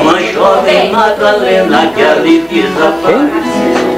Uma jovem Madalena que ali desapareceu.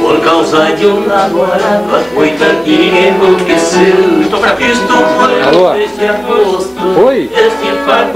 Por causa de um namorado, a coitadinha enlouqueceu. Isto foi Alô? esse agosto, Oi? esse fato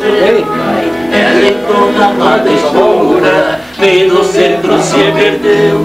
bem? Ela entrou na roda escura, bem no centro se perdeu.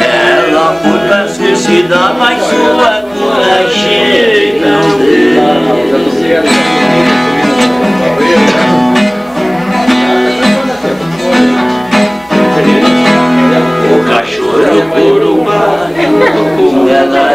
Ela foi pra suicidar, mas sua coragem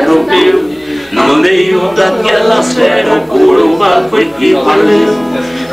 ela rompeu No meio daquelas feras o corumbá foi que valeu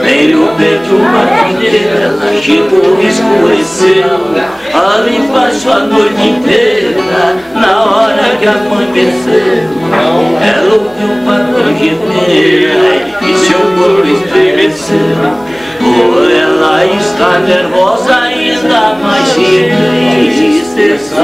Bem no pé de uma fileira ela chegou e escureceu. Ali passou a noite inteira na hora que amanheceu. Ela ouviu o padrão gemer e seu corpo estremeceu ela está nervosa ainda mais se entristeceu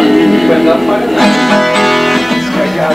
Na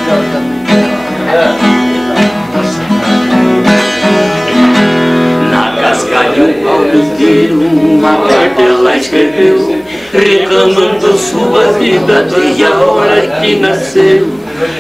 casca de um pau inteiro uma carta ela escreveu Reclamando sua vida desde a hora que nasceu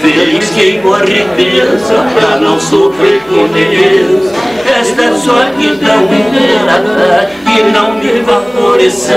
Feliz quem morre criança pra não sofrer com Deus Esta é sorte tão ingrata que não me favoreceu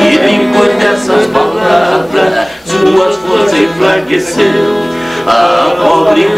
E depois dessas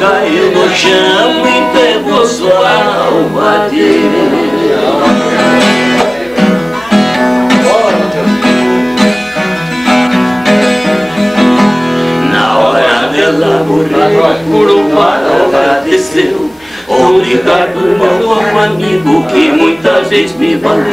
caiu no chão e pegou sua alma Na hora dela morrer, por um farol agradeceu Obrigado, meu amigo, que muitas vezes me valeu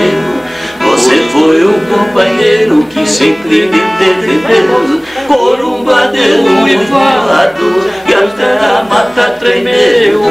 Você foi um companheiro que sempre me defendeu Corumba deu um enfado e até a mata tremeu.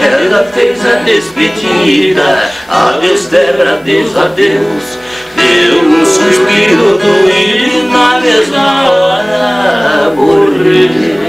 Ela fez a despedida, a Desterra adeus, adeus. Deu um suspiro doído e na mesma hora morreu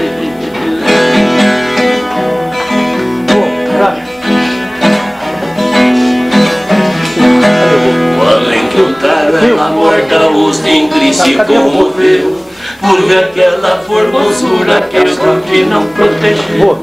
Quando encontraram ela morta, os tigres se comoveu Por aquela formosura que o que não protegeu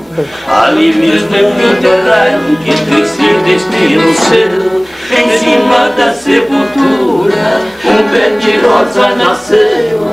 Ali mesmo encontraram que triste destino seu Em cima da sepultura, um pé de rosa nasceu.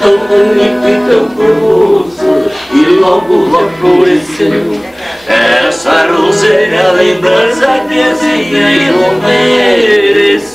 Tão bonito e tão formoso, e logo floresceu essa rosa é a lembrança que não mereceu.